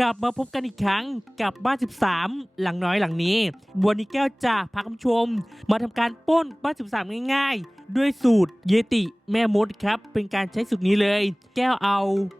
กลับมาพบกันอีกครั้งกับบ้าน 13 หลังน้อยหลังนี้ วันนี้แก้วจะพาคุณชม มาทำการป้นบ้าน 13 ง่ายๆ ด้วยสูตรเยติแม่มดครับ เป็นการใช้สูตรนี้เลย แก้วเอา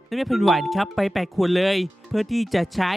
น้ำมันเพนหวานครับไปแปดขวดเลย เพื่อที่จะใช้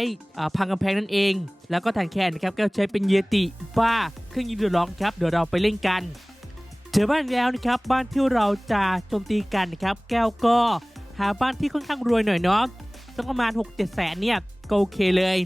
พังกำแพงนั่นเอง แล้วก็ฐานแคนนะครับแก้วใช้เป็นเยติบ้าเครื่องยิงเดือดร้อนครับเดี๋ยวเราไปเล่นกันเจอบ้านแล้วนะครับบ้านที่เราจะโจมตีกันนะครับแก้วก็หาบ้านที่ค่อนข้างรวยหน่อยเนาะ สักประมาณ 6 7 แสนเนี่ยก็โอเคเลย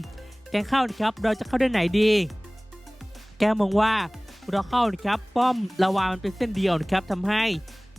แกงเข้านะครับเราจะเข้าด้านไหนดี แกมองว่าเราเข้านะครับป้อมระวามันเป็นเส้นเดียวนะครับทำให้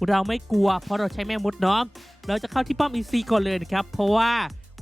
เราไม่กลัว เพราะเราใช้แม่มดเนาะเราจะเข้าที่ป้อมอีซีก่อนเลยนะครับ เพราะว่า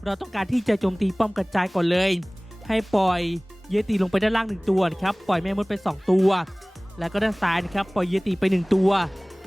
เราต้องการที่จะโจมตีป้อมกระจายก่อนเลย ให้ปล่อยเยติลงไปด้านล่างหนึ่งตัวนะครับปล่อยแม่มดไปสองตัว แล้วก็ด้านซ้ายนะครับปล่อยเยติไป 1 ตัว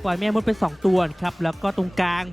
ปล่อยแม่มดไป 2 ตัวนะครับแล้วก็ตรงกลาง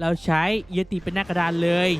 เราใช้เยติเป็นหน้ากระดานเลย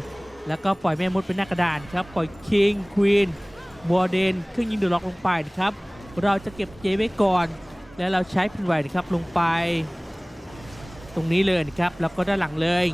แล้วก็ปล่อยแม่มดเป็นหน้ากระดานครับ ปล่อยคิงควีนบัวเดนเครื่องยิงเดือดล็อกลงไปนะครับ เราจะเก็บเจไว้ก่อน แล้วเราใช้พินไหวนะครับลงไป ตรงนี้เลยนะครับ แล้วก็ด้านหลังเลย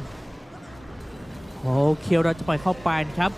โอเคเราจะปล่อยเข้าไปนะครับ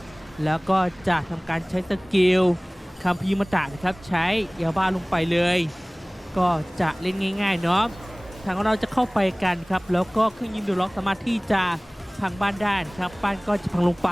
แล้วก็จะทำการใช้สกิลคัมพีมาตะนะครับ ใช้ยาบ้าลงไปเลย ก็จะเล่นง่ายๆเนาะทางของเราจะเข้าไปกันครับ แล้วก็เครื่องยิงดูล็อกสามารถที่จะ พังบ้านได้นครับบ้านก็จะพังลงไป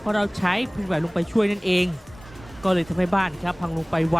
เพราะเราใช้พินไหวลงไปช่วยนั่นเอง ก็เลยทำให้บ้านครับพังลงไปไว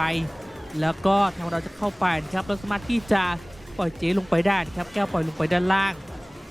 แล้วก็ทางเราจะเข้าไปครับเราสามารถที่จะปล่อยเจลงไปได้ครับ แก้วปล่อยลงไปด้านล่าง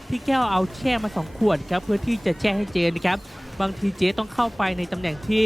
ที่แก้วเอาแช่มา 2 ขวดครับเพื่อที่จะแช่ให้เจนะครับบางทีเจต้องเข้าไปในตำแหน่งที่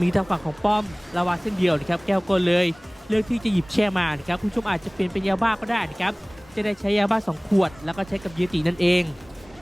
มีทางฝั่งของป้อมลาวาเส้นเดียวนะครับ แก้วก็เลยเลือกที่จะหยิบแช่มานะครับคุณผู้ชมอาจจะเปลี่ยนเป็นยาบ้าก็ได้นะครับจะได้ใช้ยาบ้า 2 ขวด แล้วก็ใช้กับเยตินั่นเอง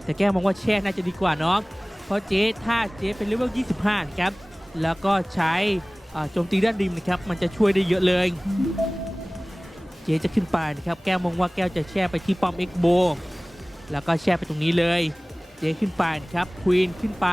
แต่แก้วมองว่าแช่น่าจะดีกว่าเนาะเพราะเจ๊ถ้าเจ๊เป็นเลเวล 25 ครับ แล้วก็ใช้โจมตีด้านริมนะครับ มันจะช่วยได้เยอะเลย เจ๊จะขึ้นไปนะครับ แก้วมองว่าแก้วจะแช่ไปที่ป้อมเอ็กโบแล้วก็แช่ไปตรงนี้เลย เจ๊ขึ้นไปนะครับควีนขึ้นไป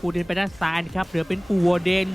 ปูเดนไปด้านซ้ายนะครับ เหลือเป็นปูวอร์เดน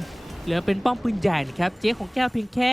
เหลือเป็นป้อมปืนใหญ่นะครับ เจ๊ของแก้วเพียงแค่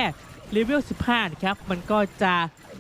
เลเวล 15 นะครับ มันก็จะ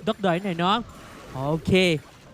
ดอกดอยหน่อยเนาะ โอเค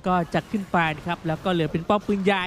ก็จะขึ้นไปนะครับ แล้วก็เหลือเป็นป้อมปืนใหญ่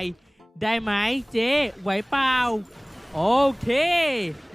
ได้ไหมเจ๊ไหวเปล่าโอเค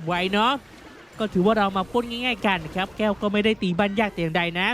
ไหวเนาะก็ถือว่าเรามาพ่นง่าย ๆ กันนะครับ แก้วก็ไม่ได้ตีบ้านยากแต่อย่างใดนะ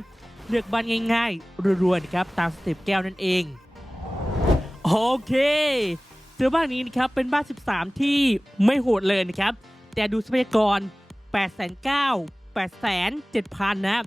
เลือกบ้านง่ายๆรัวๆนะครับตามสเต็ปแก้วนั่นเอง โอเคเจอบ้านนี้นะครับเป็นบ้าน 13 ที่ไม่โหดเลยนะครับ แต่ดูทรัพยากร 8 9 0 0 0 8 7 0 0 0 นะ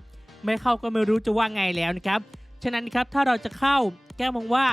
ไม่เข้าก็ไม่รู้จะว่าไงแล้วนะครับ ฉะนั้นนครับถ้าเราจะเข้า แก้วมองว่า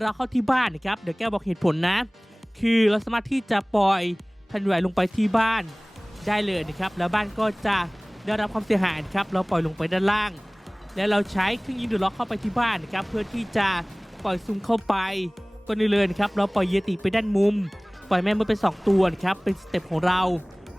เราเข้าที่บ้านนะครับเดี๋ยวแก้วบอกเหตุผลนะ คือเราสามารถที่จะปล่อยแผ่นไหวลงไปที่บ้านได้เลยนะครับ แล้วบ้านก็จะได้รับความเสียหายครับเราปล่อยลงไปด้านล่าง แล้วเราใช้เครื่องยิงดูดล็อกเข้าไปที่บ้านนะครับเพื่อที่จะปล่อยซูมเข้าไปก็นี่เลยนะครับเราปล่อยเยติไปด้านมุม ปล่อยแม่มดไปสองตัวนะครับเป็นสเต็ปของเรา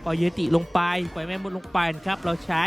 ปล่อยเยติลงไป ปล่อยแม่มดลงไปนะครับเราใช้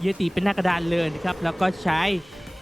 เยติเป็นหน้ากระดานเลยนะครับแล้วก็ใช้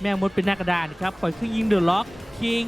แม่มดเป็นหน้ากระดานครับปล่อยเครื่องยิงเดอะล็อกคิง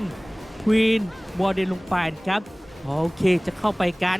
ควีนวอร์เดนลงไปนะครับโอเคจะเข้าไปกัน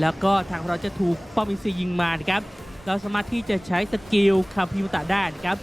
แล้วก็ทางเราจะถูกป้อมอินซียิงมานะครับเราสามารถที่จะใช้สกิลคาพิมตะได้นะครับ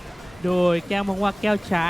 โดยแก้วมองว่าแก้วใช้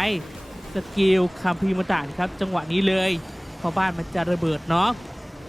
สกิลคาพิมตะนะครับ จังหวะนี้เลยเพราะบ้านมันจะระเบิดเนาะ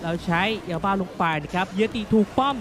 เราใช้ยาบ้าลงไปนะครับ เยติถูกป้อม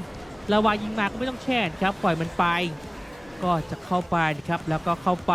ลาวายิงมาก็ไม่ต้องแช่นะครับ ปล่อยมันไป ก็จะเข้าไปนะครับ แล้วก็เข้าไป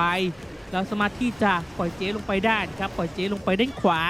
เราสามารถที่จะปล่อยเจ๊ลงไปได้นะครับ ปล่อยเจ๊ลงไปด้านขวา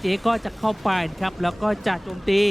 เจ๊ก็จะเข้าไปนะครับ แล้วก็จะโจมตี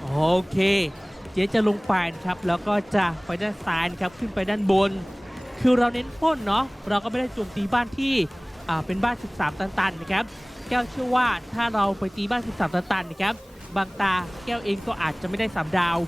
โอเค เจ๊จะลงไปนะครับ แล้วก็จะไปด้านซ้ายนะครับ ขึ้นไปด้านบน คือเราเน้นปล้นเนาะ เราก็ไม่ได้โจมตีบ้านที่อ่าเป็นบ้าน 13 ตันๆนะครับ แก้วเชื่อว่าถ้าเราไปตีบ้าน 13 ตันๆนะครับ บางตาแก้วเองก็อาจจะไม่ได้สามดาว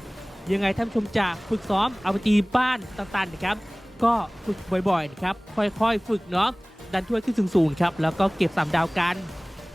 ยังไงท่านชมจะฝึกซ้อมเอาไปตีบ้านตันๆนะครับ ก็ฝึกบ่อยๆนะครับ ค่อยๆ ฝึกเนาะ ดันถ้วยขึ้นสูงๆครับ แล้วก็เก็บสามดาวกัน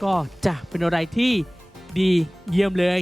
ก็จะเป็นอะไรที่ดีเยี่ยมเลย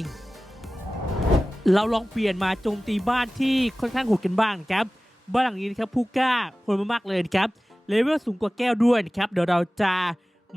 เราลองเปลี่ยนมาโจมตีบ้านที่ค่อนข้างโหดกันบ้างนะครับ บ้านหลังนี้นะครับผู้กล้าโหดมากๆเลยครับ เลเวลสูงกว่าแก้วด้วยนะครับ เดี๋ยวเราจะ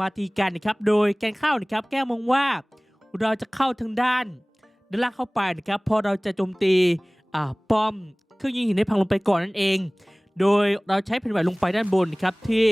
มาตีกันนะครับ โดยการเข้านะครับ แก้วมองว่าเราจะเข้าทางด้าน ด้านล่างเข้าไปนะครับพอเราจะโจมตีป้อมเครื่องยิงหินให้พังลงไปก่อนนั่นเอง โดยเราใช้แผ่นไหวลงไปด้านบนนะครับที่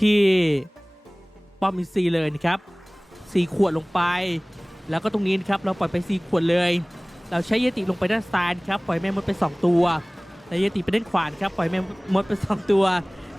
ที่ป้อมอินซีเลยนะครับสีขวดลงไป แล้วก็ตรงนี้นะครับเราปล่อยไป 4 ขวดเลย เราใช้เยติลงไปด้านซ้ายนะครับปล่อยแม่มดไป 2 ตัวและเยติไปด้านขวานครับปล่อยแม่มดไป 2 ตัว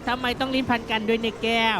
ทำไมต้องลิ้นพันกันด้วยในแก้ว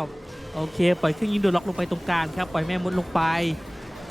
โอเค ปล่อยเครื่องยิงโดนล็อกลงไปตรงกลางครับปล่อยแม่มดลงไป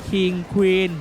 คิงควีน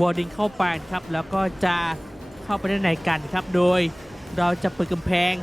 บอร์ดิงเข้าไปครับ แล้วก็จะเข้าไปด้านในกันครับ โดยเราจะเปิดกำแพง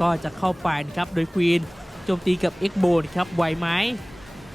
ก็จะเข้าไปครับ โดยควีนโจมตีกับเอ็กโบนครับไหวไหม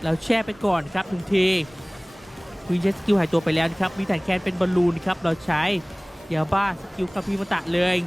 เราแช่ไปก่อนครับหนึ่งทีควีนใช้สกิลหายตัวไปแล้วนะครับ มีแทนแคนเป็นบอลลูนครับเราใช้ยาบ้าสกิลคาพิมตะเลย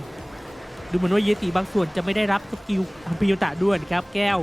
ดูเหมือนว่าเยติบางส่วนจะไม่ได้รับสกิลคาพิมตะด้วยนะครับ แก้ว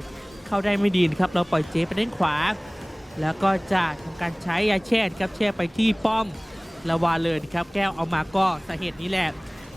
เข้าได้ไม่ดีนครับ เราปล่อยเจไปด้านขวา แล้วก็จะทำการใช้ยาแช่ครับแช่ไปที่ป้อมละวาเลยครับ แก้วเอามาก็สาเหตุนี้แหละ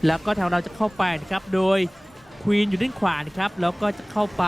แล้วก็ทางเราจะเข้าไปนะครับ โดยควีนอยู่ด้านขวานะครับ แล้วก็จะเข้าไป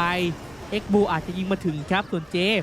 เอ็กบูอาจจะยิงมาถึงครับ ส่วนเจฟ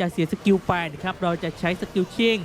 จะเสียสกิลไปนะครับ เราจะใช้สกิลชิ่ง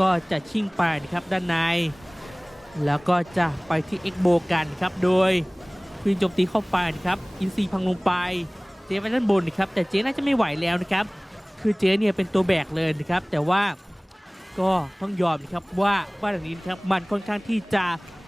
ก็จะชิ่งไปนะครับด้านใน แล้วก็จะไปที่เอ็กโบกันครับ โดยควีนโจมตีเข้าไปนะครับ อินซีพังลงไป เจ๊ไปด้านบนนะครับ แต่เจ๊น่าจะไม่ไหวแล้วนะครับ คือเจ๊เนี่ยเป็นตัวแบกเลยนะครับ แต่ว่าก็ต้องยอมนะครับว่าบ้านหลังนี้นะครับมันค่อนข้างที่จะ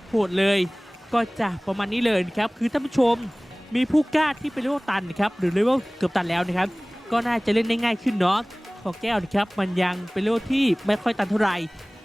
โหดเลย ก็จะประมาณนี้เลยนะครับคือท่านผู้ชมมีผู้กล้าที่เป็นเลเวลตันนะครับหรือเลเวลเกือบตันแล้วนะครับ ก็น่าจะเล่นได้ง่ายขึ้นเนาะของแก้วนะครับมันยังเป็นเลเวลที่ไม่ค่อยตันเท่าไหร่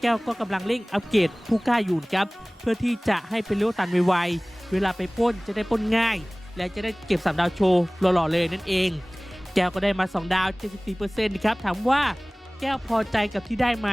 แก้วก็กำลังเร่งอัปเกรดผู้กล้าอยู่นะครับเพื่อที่จะให้เป็นเลเวลตันไวๆเวลาไปป้นจะได้ป้นง่าย และจะได้เก็บ3ดาวโชว์หล่อๆเลยนั่นเอง แก้วก็ได้มา 2 ดาว 74%นะครับถามว่าแก้วพอใจกับที่ได้ไหม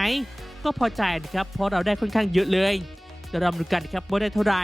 ก็พอใจนะครับ เพราะเราได้ค่อนข้างเยอะเลยเดี๋ยวเรามาดูกันครับว่าได้เท่าไหร่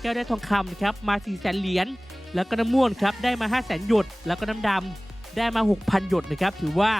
แก้วได้ทองคำนะครับมา 4 0 0 0 0 0เหรียญแล้วก็น้ำม่วงครับได้มา 5 0 0 0 0 0หยด แล้วก็น้ำดำได้มา 6,000 หยดนะครับถือว่า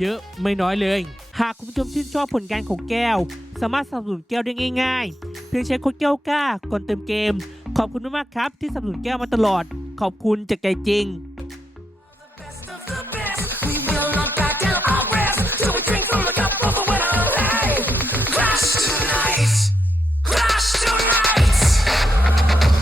เยอะไม่น้อยเลย หากคุณผู้ชมชื่นชอบผลงานของแก้ว สามารถสนับสนุนแก้วได้ง่าย ๆ เพียงใช้โค้ดแก้วกล้าก่อนเติมเกม ขอบคุณมากครับที่สนับสนุนแก้วมาตลอด ขอบคุณจากใจจริง